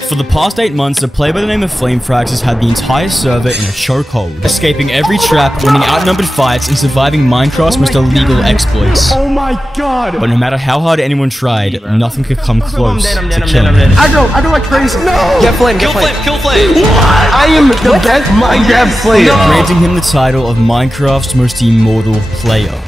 For the past 8 months, a player by the name of Flamefrags has had the entire server in a chokehold, escaping every trap, winning outnumbered fights, and surviving Minecraft's most illegal exploits. Oh my god! But no matter how hard anyone tried, nothing could come close I'm to dead, I'm killing dead, I'm him. I go, I go like crazy. No! Get flame, get Kill flame. flame, kill flame. What? I am the best Minecraft player. granting him the title of Minecraft's most immortal player.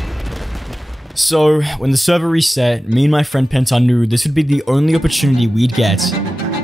So, when the server reset, me and my friend Penta knew this would be the only opportunity we'd get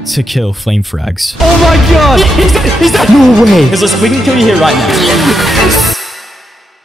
to kill flame frags. Oh my god! He's dead! He's dead! No way! Because listen, we can kill you here right now.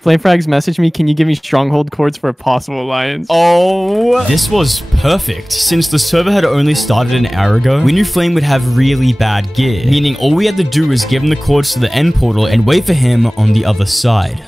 Flame frags, messaged me, can you give me stronghold cords for a possible alliance? Oh. This was perfect. Since the server had only started an hour ago, we knew Flame would have really bad gear, meaning all we had to do was give him the cords to the end portal and wait for him on the other side.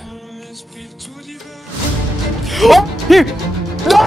Oh! Here!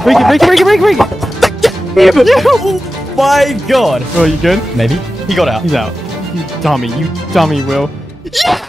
Break it, break it, break it, break it, break it! Oh my god. Bro, you good? Maybe. He got out. He's out. You dummy, you dummy, Will.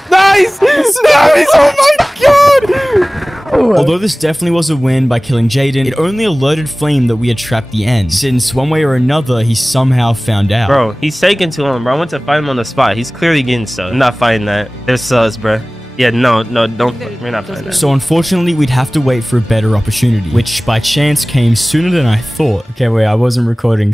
Nice! Nice! Oh my god! Although this definitely was a win by killing Jaden, it only alerted Flame that we had trapped the end, since one way or another he somehow found out. Bro, he's taking too long, bro. I went to find him on the spot. He's clearly getting stuck. I'm not fighting that. They're sus, bro. Yeah, no, no, don't. We're not fighting that. So unfortunately, we'd have to wait for a better opportunity, which by chance came sooner than I thought. Okay, wait, I wasn't recording.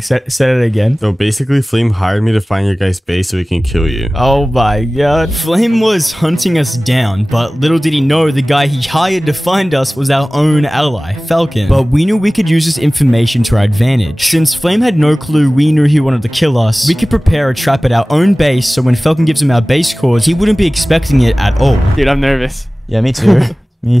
Set, set it again. So basically, Flame hired me to find your guys' base so he can kill you. Oh my god. Flame was hunting us down, but little did he know the guy he hired to find us was our own ally, Falcon. But we knew we could use this information to our advantage. Since Flame had no clue we knew he wanted to kill us, we could prepare a trap at our own base so when Falcon gives him our base codes, he wouldn't be expecting it at all. Dude, I'm nervous. Yeah, me too. me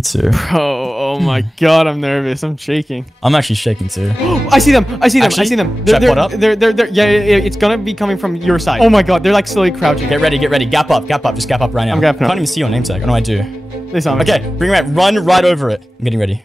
too. Oh, oh my god, I'm nervous. I'm shaking. I'm actually shaking too. I see them. I see them. Actually, I see them. They're, they're, up? they're, they're, they're, yeah, it's gonna be coming from your side. Oh my god, they're like slowly crouching. Get ready, get ready. Gap up, gap up. Just gap up right now. I'm gapping I can't even see your name tag. I know I do. They saw me. Okay, bring it right. Run right over it. I'm getting ready.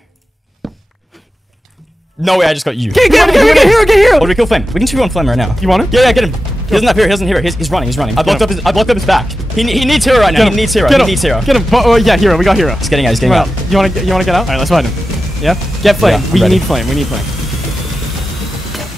No way, I just got you. Get, get, get, get, get hero, get hero. Oh, do we kill Flame? We can 2 on Flame right now. You want him? Yeah, yeah, get him. He doesn't have hero, he doesn't have hero. He's, he's running, he's running. I blocked up his I blocked up his back. He, he needs hero right now. He needs hero. Get he him. needs hero. Get him. Oh, oh, yeah, hero. We got hero. He's getting out, he's getting out. out. You wanna get? You wanna get out? All right, let's fight him. Yeah. Get flame. Yeah, we ready. need flame. We need flame.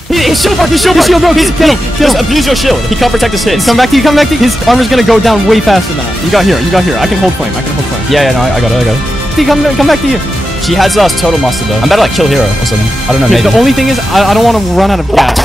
He, he's shield broke, he's shield His shield broke. He's, Get him. Get just him. abuse your shield. He can't protect his hits. Come back to you. Come back to you. His armor's gonna go down way faster than us. You got hero. You got hero. I can hold flame. I can hold flame. Yeah, yeah, no, I, I got it, I got it. See, come, come back to you. She has us total master though. I'm about to like kill hero or something. I don't know, Okay, maybe. the only thing is, I, I don't want to run out of gas.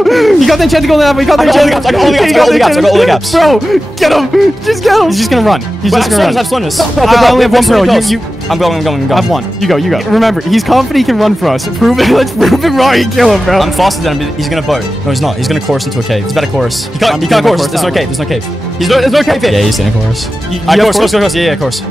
Let's go! You got the enchanted golden apple. You got the I got all the enchanted I got all the gaps, I got all the gaps, I got all the gaps. Bro, get him! Just get him! He's just gonna run. He's just gonna run. I have I only have one pro. You, you, I'm going, I'm going, I'm going. I have one. You go, you go. Remember, he's confident he can run for us. Prove it. Let's prove it wrong and kill him, bro. I'm faster than him. He's gonna boat. No, he's not. He's gonna chorus into a cave. He's about to chorus. He can't. I'm he can't doing chorus. chorus There's no cave. There's no cave. He's no. There's no cave here. Yeah, he's gonna chorus. You- I you have chorus, chorus, chorus? chorus. Yeah, yeah, chorus.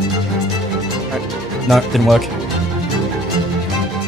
No, didn't work.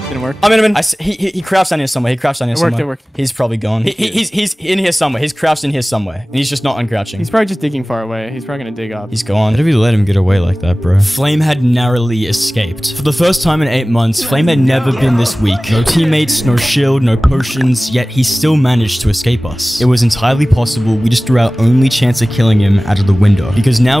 Didn't work. I'm in. I'm in. I s he, he he crouched down here somewhere. He crouched down here It worked, somewhere. it worked. He's probably gone. He, he, he's he's in here somewhere. He's crouched in here somewhere, and he's just not uncrouching. He's probably just digging far away. He's probably gonna dig up. He's gone. How did we let him get away like that, bro? Flame had narrowly escaped. For the first time in eight months, Flame had never been this weak. No teammates, no shield, no potions, yet he still managed to escape us. It was entirely possible we just threw our only chance of killing him out of the window. Because now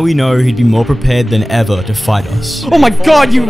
we know he'd be more prepared than ever to fight us. Oh my god, you.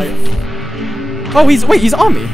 Oh, he's wait. He's on me.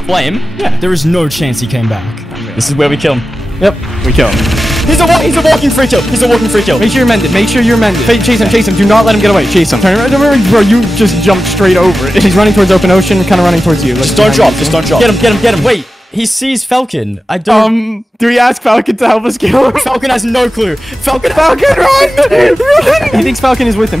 Flame? Yeah. There is no chance he came back. This is where we kill him. Yep. We kill him. He's a he's a walking free kill. He's a walking free kill. Make sure you're mended. Make sure you're mended. Chase him. Chase him. Do not let him get away. Chase him. Turn around. Bro, you just jumped straight over it. He's running towards open ocean. Kind of running towards you. Let's Just don't drop. you. Just don't drop. Get him. Get him. Get him. Wait. He sees Falcon. I don't. Um, do we ask Falcon to help us kill him? Falcon has no clue. Falcon. Falcon, run! run! He thinks Falcon is with him.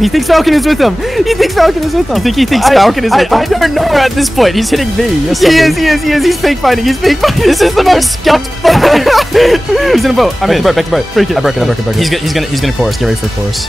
He thinks Falcon is with him. He thinks Falcon is with him. You think he thinks Falcon is I, with I him? don't know at this point. He's hitting me. Or He is, he is, he is. He's fake fighting. He's fake fighting. This is the most scuffed fight. He's in a boat. I'm Back in. the boat. Back the boat. Break it. I broke it. I broke it. I broke it. He's gonna. He's gonna. He's gonna chorus. Get ready for a chorus.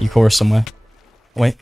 You chorus somewhere. Wait.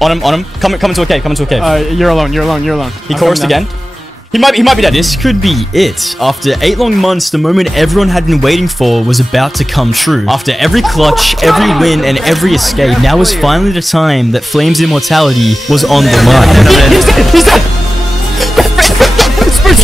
On him. On him. Come. Come into a cave. Come into a cave. Uh, you're alone. You're alone. You're alone. He I'm chorused again. He might, he might be dead. This could be it. After eight long months, the moment everyone had been waiting for was about to come true. After every clutch, every win, and every escape, now was finally the time that Flame's immortality was on the line. He's dead. He's dead.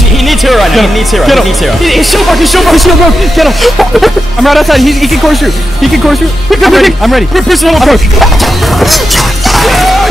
He, he needs hero right now. He needs hero. Get He him. needs hero. He- His shield broke. His shield broke. His shield broke. Get him. I'm right outside. He, he can chorus through. He can chorus through. I'm ready. I'm ready. Personal approach.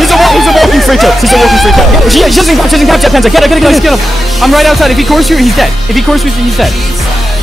He's a, wa- he's a walking free kill. He's a walking free kill. He, he doesn't catch, doesn't catch that Penta. Get him, get him, get him, get him. I'm right outside. If he chorus you, he's dead. If he chorus you, he's dead.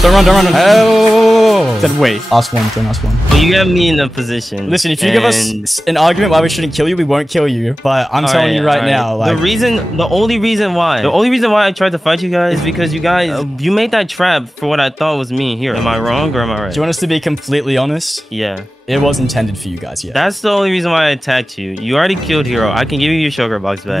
Don't run. Don't run. Don't run. Oh. Then wait. Ask one. Don't ask one. Well, you got me in a position. Listen, if you give us an argument why we shouldn't kill you, we won't kill you. But I'm telling Alright, you right alright. now, like the reason, the only reason why, the only reason why I tried to fight you guys is because you guys, uh, you made that trap for what I thought was me here. Am I wrong or am I right? Do you want us to be completely honest? yeah. It was intended for you guys, yeah. That's the only reason why I attacked you. You already killed Hero. I can give you your shulker box back.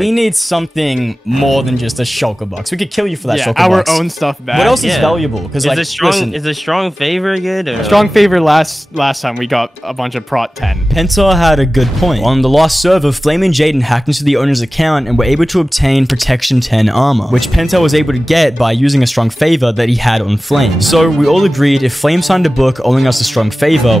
we need something more than just a shulker box. We could kill you for that Yeah, shulker our box. own stuff back. What else is valuable? Because is like, a strong listen, is a strong favor good? Or? Strong favor last last time we got a bunch of prot 10. Penta had a good point. On the last server, Flame and Jaden hacked into the owner's account and were able to obtain Protection 10 armor, which Penta was able to get by using a strong favor that he had on Flame. So we all agreed if Flame signed a book owing us a strong favor,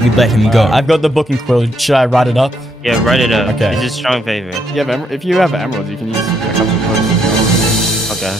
we'd let him go. I've got the book in Quill. Should I write it up? Yeah, write it up. Okay. It's just strong favor. You have if you have emeralds, you can use a couple of those. Okay.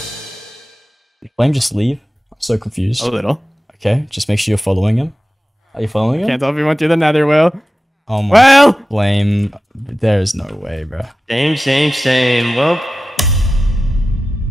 Did Flame just leave? I'm so confused. A little. Okay, just make sure you're following him. Are you following him? Can't tell if he went through the nether will. Oh my Well, Flame. There's no way, bro. Same, same, same. Well,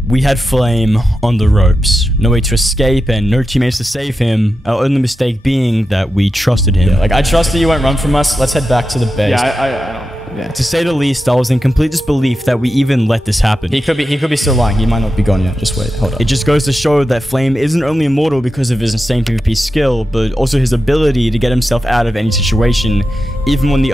We had Flame on the ropes. No way to escape and no teammates to save him. Our only mistake being that we trusted him. like, I trust that you won't run from us. Let's head back to the base. yeah, I, I, I don't. Yeah. To say the least, I was in complete disbelief that we even let this happen. He could be he could be still lying. He might not be gone yet. Just wait. Hold on. It just goes to show that Flame isn't only immortal because of his insane PvP skill, but also his ability to get himself out of any situation, even when the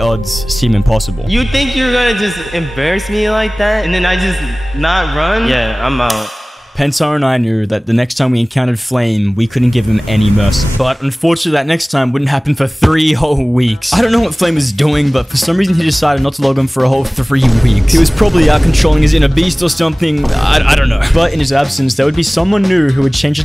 odds seem impossible. you think you're gonna just embarrass me like that, and then I just not run? Yeah, I'm out. Pentar and I knew that the next time we encountered Flame, we couldn't give him any mercy. But unfortunately, that next time wouldn't happen for three whole weeks. I don't know what Flame was doing, but for some reason he decided not to log on for a whole three weeks. He was probably out controlling his inner beast or something. I, I don't know. But in his absence, there would be someone new who would change the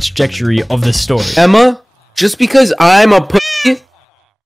trajectory of this story. Emma, just because I'm a.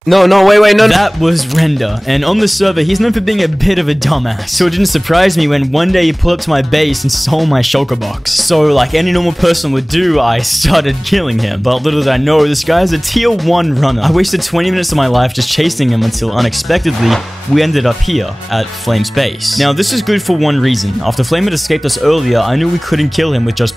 No, no, wait, wait, no, no. That was Render, and on the server, he's known for being a bit of a dumbass. So it didn't surprise me when one day he pulled up to my base and stole my shulker box. So, like any normal person would do, I started killing him. But little did I know, this guy is a tier 1 runner. I wasted 20 minutes of my life just chasing him until unexpectedly, we ended up here at Flame's base. Now, this is good for one reason. After Flame had escaped us earlier, I knew we couldn't kill him with just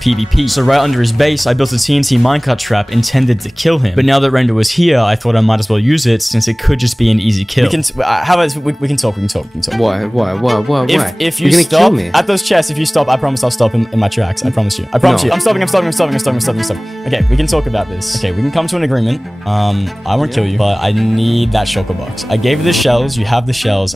PvP. So right under his base, I built a TNT minecart trap intended to kill him. But now that Render was here, I thought I might as well use it since it could just be an easy kill. We can, uh, how about, we, we can talk, we can talk, we can talk. What, what, what, what, If, what? if you You're stop kill me. at those chests, if you stop, I promise I'll stop in, in my tracks. I promise you. I promise No. you. I'm stopping. I'm stopping. I'm stopping. I'm stopping. I'm stopping. I'm stopping. Okay, we can talk about this. Okay, we can come to an agreement. Um, I won't kill you, but I need that shulker box. I gave you the shells. You have the shells.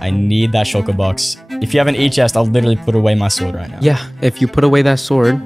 I need that shulker box. If you have an E chest, I'll literally put away my sword right now. Yeah, if you put away that sword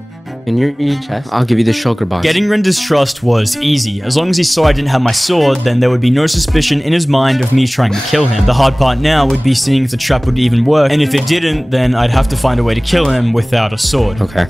in your E chest, I'll give you the shulker box. Getting Render's trust was easy. As long as he saw I didn't have my sword, then there would be no suspicion in his mind of me trying to kill him. The hard part now would be seeing if the trap would even work, and if it didn't, then I'd have to find a way to kill him without a sword. Okay.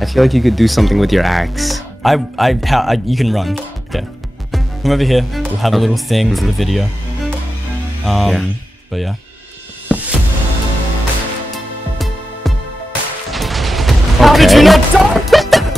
I feel like you could do something with your axe. I, I, I, you can run. Okay. Come over here. We'll have a little thing for the video. Um, Yeah. But yeah. How did you not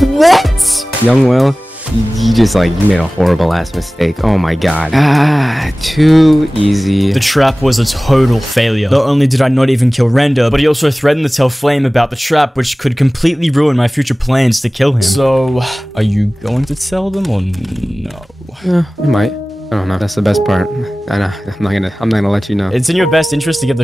What? Young Will, you, you just like, you made a horrible ass mistake. Oh my god. Ah, too easy. The trap was a total failure. Not only did I not even kill Render, but he also threatened to tell Flame about the trap, which could completely ruin my future plans to kill him. So, are you going to tell them or no? Uh, you might. I don't know. That's the best part. I know. I'm not gonna. I'm not gonna let you know. It's in your best interest to get the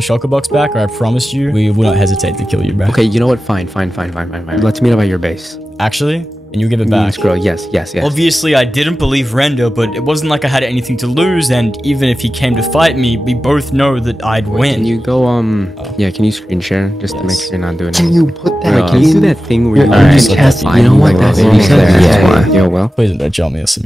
shulker box back, or I promise you, we will not hesitate to kill you, bro. Okay, you know what? Fine, fine, fine, fine, fine, fine. Let's meet up at your base. Actually, and you give it Me and back. Squirrel. Yes, yes, yes. Obviously, I didn't believe Render, but it wasn't like I had anything to lose, and even if he came to fight me, we both know that I'd win. Can you go? Um. Yeah. Can you screen share just to make sure you're not doing Can you put that Wait, can you do that thing where you Alright, just let cast? You know what? Like, That's well, what you yeah, said. yeah, Yeah. Yo, Will. Please don't jump me with some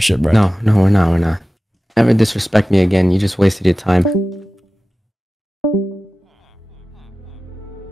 shit, bro. No, no, we're not. We're not. Never disrespect me again. You just wasted your time.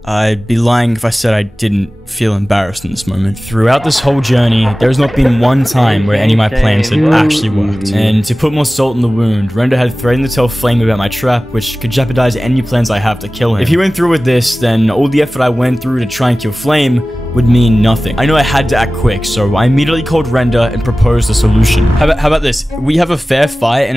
I'd be lying if I said I didn't feel embarrassed in this moment. Throughout this whole journey, there's not been one time where any of my plans had actually worked. And to put more salt in the wound, Render had threatened to tell Flame about my trap, which could jeopardize any plans I have to kill him. If he went through with this, then all the effort I went through to try and kill Flame would mean nothing. I know I had to act quick, so I immediately called Render and proposed a solution. How about, how about this? We have a fair fight, and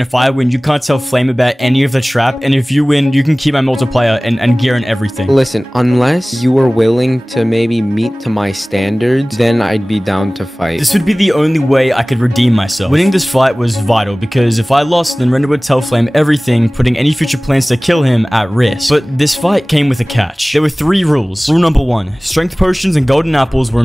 if I win, you can't tell Flame about any of the trap, and if you win, you can keep my multiplier and, and gear and everything. Listen, unless you were willing to maybe meet to my standards, then I'd be down to fight. This would be the only way I could redeem myself. Winning this fight was vital because if I lost, then Render would tell Flame everything, putting any future plans to kill him at risk. But this fight came with a catch. There were three rules. Rule number one, strength potions and golden apples were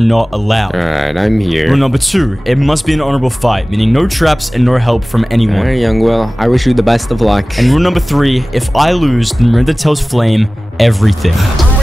not allowed. Alright, I'm here. Rule number two, it must be an honorable fight, meaning no traps and no help from anyone. Alright, young Will. I wish you the best of luck. And rule number three, if I lose, then Render tells Flame everything. Oh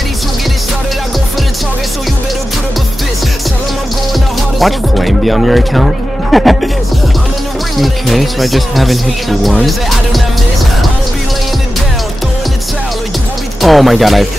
Watch Flame be on your account. I'm in the ring with Okay, so I just haven't hit you once. I do not miss. I'm gonna be laying it down, throwing the towel, or you gon' be Oh my god, I... you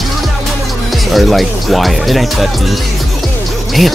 do not wanna. Or like It ain't that deep. Damn.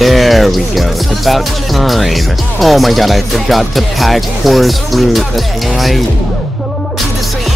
There we go. It's about time. Oh my god, I forgot to pack chorus fruit. That's right. Keep the same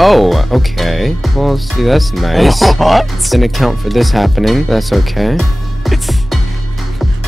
energy. I never faded too hard to get rid of Your shield broke? Oh, okay. Well, see, that's nice. What? Didn't account for this happening. That's okay.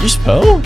You spell?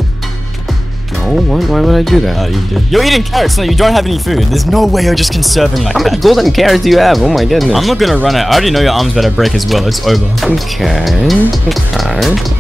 No, what? Why would I do that? Oh, you did. You're eating carrots, no, you don't have any food. There's no way you're just conserving like How many golden carrots do you have? Oh my goodness. I'm not gonna run it. I already know your arm's about to break as well. It's over. Okay. Okay.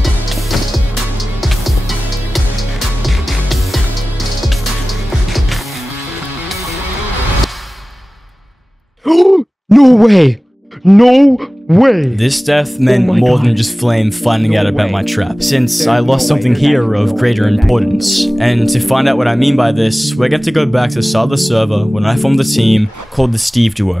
no way! No way! This death meant more than just Flame finding out about my trap, since I lost something here of greater importance. And to find out what I mean by this, we're going to go back to the start of the server when I formed a team called the Steve Duo.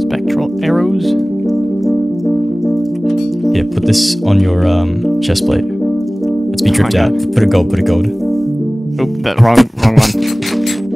Spectral arrows. Yeah, put this on your um, chest plate. Let's be dripped my out. Put a gold, put a gold. Oop, that wrong, wrong one.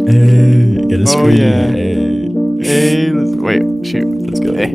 Hey, get a Oh, screen. yeah. Hey. Hey, wait, shoot. Let's go. Hey,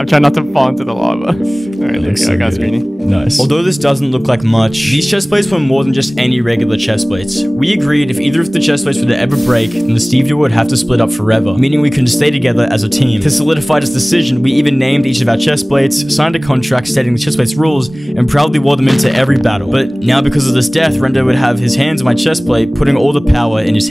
I'm trying not to fall into the lava. All right, there you Looks go. so I got good. Nice. Although this doesn't look like much, these chest plates were more than just any regular chest plates. We agreed if either of the chest plates were to ever break, then the Steve Duo would have to split up forever, meaning we couldn't stay together as a team. To solidify this decision, we even named each of our chest plates, signed a contract stating the chest plates rules, and proudly wore them into every battle. But now because of this death, Render would have his hands on my chest plate, putting all the power in his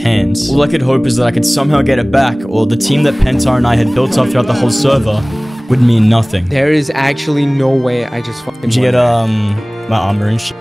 hands. All I could hope is that I could somehow get it back, or the team that Pentar and I had built up throughout the whole server would mean nothing. There is actually no way I just fucking. Did you get um my armor and shit?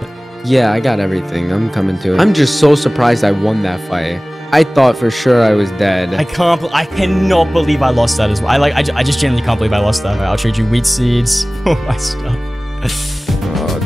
Yeah, I got everything. I'm coming to it. I'm just so surprised I won that fight. I thought for sure I was dead. I can't. I cannot believe I lost that as well. I like. I, I just genuinely can't believe I lost that. I'll trade you wheat seeds for my stuff.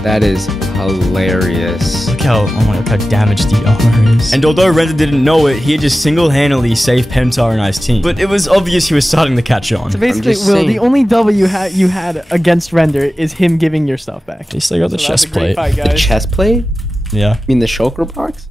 That is hilarious. Look how. Oh my. Look how damaged the armor is. And although Render didn't know it, he had just single-handedly saved Pentar and I's team. But it was obvious he was starting to catch on. So basically, Will, saying. the only W you had you had against Render is him giving your stuff back. At least I got the So that's chest a great plate. fight, guys. Chest plate? Yeah. I mean the shulker box?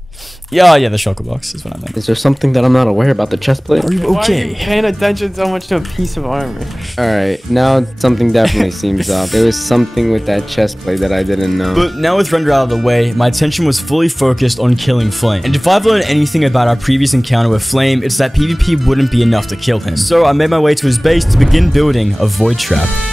Yeah. Yeah. The shulker box is what I meant. Is there something that I'm not aware about the chest plate? Are you Why are you okay? paying attention so much to a piece of armor? All right, now something definitely seems off. There was something with that chest plate that I didn't know. But now with Render out of the way, my attention was fully focused on killing Flame. And if I've learned anything about our previous encounter with Flame, it's that PvP wouldn't be enough to kill him. So I made my way to his base to begin building a Void Trap.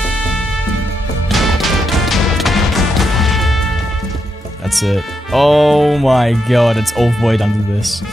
That's it. Oh my god, it's all Void under this.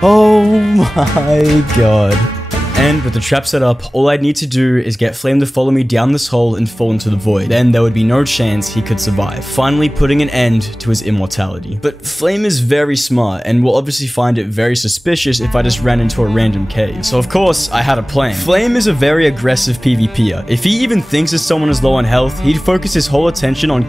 Oh my god. And with the trap set up, all I'd need to do is get Flame to follow me down this hole and fall into the void. Then there would be no chance he could survive, finally putting an end to his immortality. But Flame is very smart and will obviously find it very suspicious if I just ran into a random cave. So of course, I had a plan. Flame is a very aggressive PvPer. If he even thinks that someone is low on health, he'd focus his whole attention on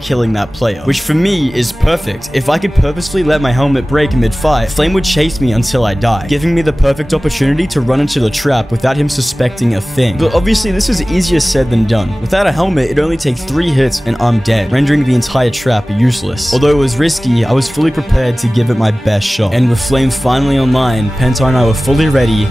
killing that player, which for me is perfect. If I could purposefully let my helmet break mid-fight, Flame would chase me until I die, giving me the perfect opportunity to run into the trap without him suspecting a thing. But obviously this is easier said than done. Without a helmet, it only takes 3 hits and I'm dead, rendering the entire trap useless. Although it was risky, I was fully prepared to give it my best shot. And with Flame finally online, Pentar and I were fully ready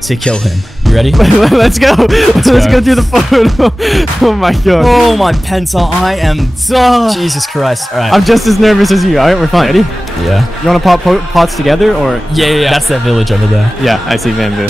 to kill him. You ready? Let's go. Let's, go. go through the photo. oh my god. oh my pencil, I am. Done. Jesus Christ. All right. I'm just as nervous as you. All right, we're fine. Ready? yeah. You want to pop po- pots together or? Yeah, yeah, yeah. That's that village over there. Yeah, I see bamboo.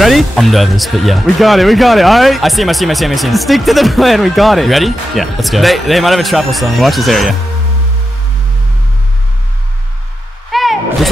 You ready? I'm nervous, but yeah. We got it. We got it. All right. I see him, I see him, I see him, I see him. Stick to the plan. We got it. You ready? Yeah. Let's go. They, they might have a trap or something. Watch this area.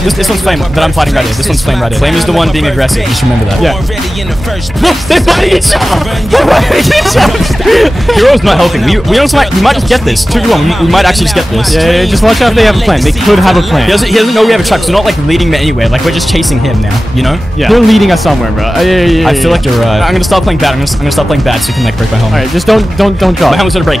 This, this, this one's Flame that I'm fighting right here. This one's Flame right here. Flame is the one being aggressive. Just remember that. Yeah. Already in the first place. They're fighting each Hero's not helping. We, we also might, we might just get this. 2 to 1. We, we might actually just get this. Yeah, yeah, yeah, just watch out if they have a plan. They could have a plan. He doesn't, he doesn't know we have a trap, so we're not like leading him anywhere. Like we're just chasing him now, you know? Yeah. They're leading us somewhere, bro. Uh, yeah, yeah, yeah, I feel yeah. like you're right. I'm gonna stop playing bad. I'm gonna, I'm gonna stop playing bad so you can like break my helmet. All right, just don't, don't, don't drop. My helmet's gonna break.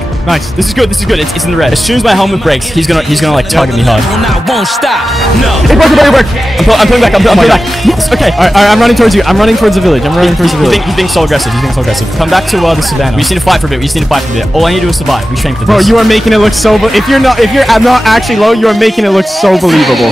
Nice. This is good. This is good. It's, it's in the red. As soon as my helmet breaks, he's gonna he's gonna like target me hard. And I won't stop. No. It broke, it broke. I'm, pull, I'm pulling back. I'm, I'm pulling back. Yes. Okay. All right, all right, I'm running towards you. I'm running towards the village. I'm running towards the He's village. being, he's being so aggressive. He's being so aggressive. Come back to uh, the savannah. We just need to fight for a bit. We just need to fight for a bit. All I need to do is survive. We train for this. Bro, you are making it look so. If you're not, if you're I'm not actually low, you are making it look so believable.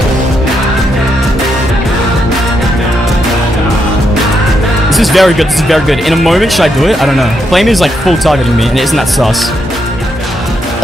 This is very good. This is very good. In a moment, should I do it? I don't know. Flame is like full targeting me, and it isn't that sus.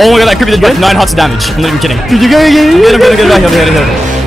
Oh my god, that could be the like nine hearts of damage. I'm not even kidding. Dude, you gotta get Get him, get him, get him back. He'll get him, he'll get him.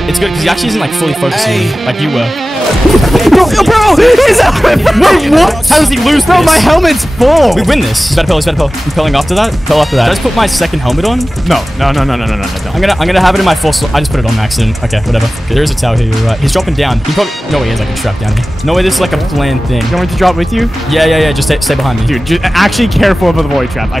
It's good because he actually isn't like fully focusing me, like you were. Bro, bro, he's out. Wait, what? How does he lose Bro, this? my helmet's full. We win this. He's better pill. He's better pill. I'm pilling after that. Pill after that. Did I just put my second helmet on? No, no, no, no, no, no, no, no. I'm gonna I'm gonna have it in my full. sl- I just put it on accident. Okay, whatever. Okay, there is a tower here. You're right. He's dropping down. He probably no way. He has like a trap down here. No way. This is like a planned thing. You want me to drop with you? Yeah, yeah, yeah. Just stay, stay behind me. Dude, just actually careful about the void trap. I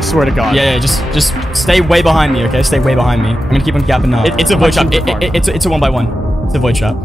swear to God. Yeah, yeah. Just just stay way behind me. Okay, stay way behind me. I'm gonna keep on gapping up. It, it's a I'm void trap. super It, it, it's a, it's a one by one. It's a void trap.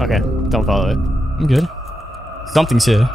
Okay, don't follow it. I'm good. Something's here.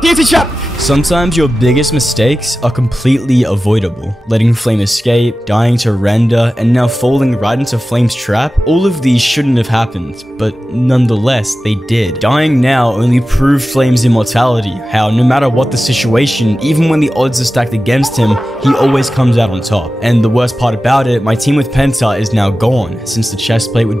Trap! Sometimes your biggest mistakes are completely avoidable. Letting Flame escape, dying to render, and now falling right into Flame's trap, all of these shouldn't have happened, but nonetheless, they did. Dying now only proved Flame's immortality, how no matter what the situation, even when the odds are stacked against him, he always comes out on top. And the worst part about it, my team with Penta is now gone, since the chest plate would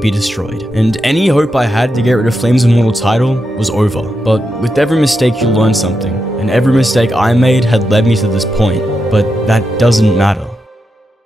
be destroyed. And any hope I had to get rid of Flame's immortal title was over. But with every mistake you learn something, and every mistake I made had led me to this point. But that doesn't matter.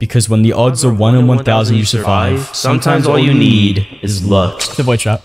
Because when the odds are 1 in 1000 you survive, sometimes all you need is luck. The void trap.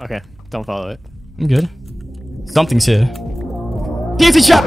Okay, don't follow it. I'm good. Something's here. TNT trap!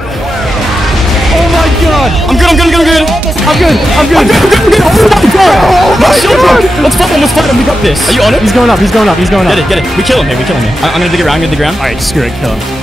Oh my God! I'm good, I'm good, I'm good, I'm good! I'm good. I'm good. I'm good. I'm good. Oh my god! My shield broke! Let's fight him, let's fight him, we got this! Are you on it? He's going up. He's going up. He's going up. Get it, get it. We kill him here, we kill him here. I- I'm gonna dig it around, I'm gonna dig around. All right, screw it. Kill him.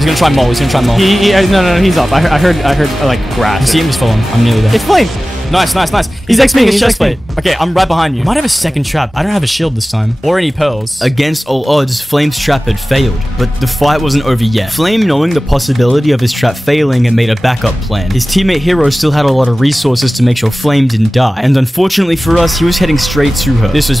He's gonna try mole, he's gonna try mole. He, he uh, no, no, no, he's up. I heard, I heard, I heard uh, like grass. You see him just fall him. I'm nearly there. It's flame. Nice, nice, nice. He's He's XPing, his he's chest plate. XPing. Okay, I'm right behind you. Might have a second trap. I don't have a shield this time. Or any pearls. Against all odds, Flame's trap had failed, but the fight wasn't over yet. Flame, knowing the possibility of his trap failing, had made a backup plan. His teammate Hero still had a lot of resources to make sure Flame didn't die, and unfortunately for us, he was heading straight to her. This was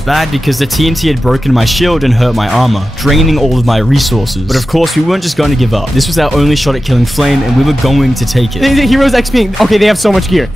bad because the TNT had broken my shield and hurt my armor, draining all of my resources. But of course, we weren't just going to give up. This was our only shot at killing Flame, and we were going to take it. The, the heroes XP. Okay, they have so much gear.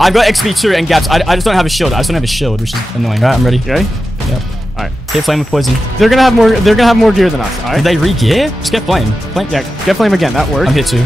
I've got XP too and gaps. I, I just don't have a shield. I just don't have a shield, which is annoying. Alright, I'm ready. You ready? Yep. All right. Hit flame with poison. They're gonna have more. They're gonna have more gear than us. All right. Did they re-gear? Just get flame. Flame. Yeah. Get flame again. That worked. I'm hit too.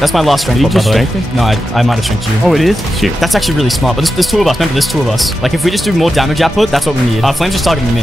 That's my last strength. Did you just the strength me? No, I, I might have strength you. Oh, it is. Shoot. That's actually really smart. But there's, there's two of us. Remember, there's two of us. Like, if we just do more damage output, that's what we need. Uh, Flame's just targeting me.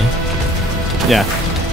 Yeah.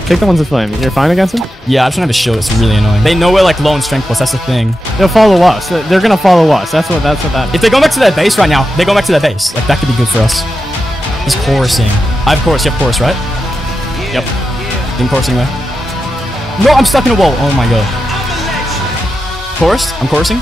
Take the ones with flame. You're fine against them. Yeah, I just don't have a shield. It's really annoying. They know we're like low in strength plus. That's the thing. They'll follow us. They're gonna follow us. That's what. That's what that. If they go back to their base right now, they go back to their base. Like, that could be good for us. He's chorusing. I have chorus. You have chorus, right? Yep. Didn't chorus anywhere. No, I'm stuck in a wall. Oh my god. Chorus? I'm chorusing.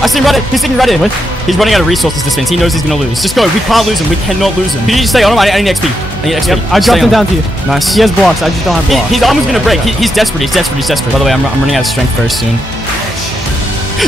I see him right in. He's sticking right in. What? He's running out of resources this He knows he's gonna lose. Just go. We can't lose him. We cannot lose him. Can you just stay on him? I I need XP. I need XP. Yep. I dropped him on down to you. Nice. He has blocks. I just don't have He- blocks. his armor's gonna break. He, he's desperate. He's desperate. He's desperate. By the way, I'm, I'm running out of strength very soon.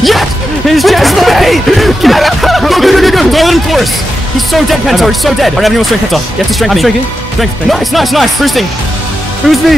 Yes! His chest plate. Go, go, go, go, go! Don't let him chorus! He's so dead, Penta. He's so dead. I don't have any more strength, Penta. You have to strength I'm me. shrinking. Strength. Nice, nice, nice. Boosting. Who's me?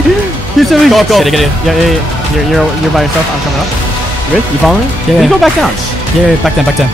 He's me. Go, go. Get it, get it. Yeah, yeah, yeah. You're, you're, you're by yourself. I'm coming up. You good? You following? me? Yeah. You go back down. Yeah, yeah, back down, back down.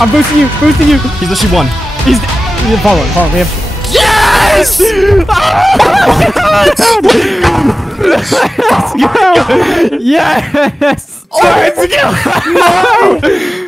I'm boosting you. Boosting you. He's literally one. He's. He's following. Following. We have. Yes! yes! Oh, Let's go! No!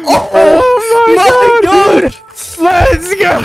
Oh, oh my god! Let's go!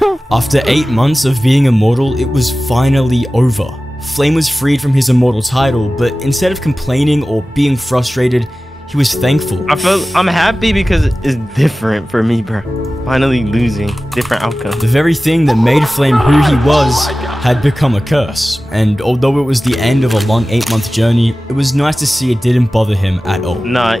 After eight months of being immortal, it was finally over. Flame was freed from his immortal title, but instead of complaining or being frustrated, he was thankful. I feel I'm happy because it's different for me, bro. Finally losing, different outcome. The very thing that made Flame who he was had become a curse, and although it was the end of a long 8 month journey, it was nice to see it didn't bother him at all. Nah,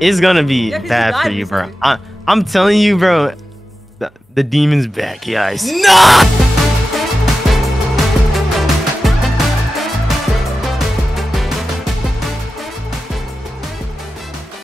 it's gonna be he bad for you, bro. I, I'm telling you, bro. The, the demon's back, guys. Nah!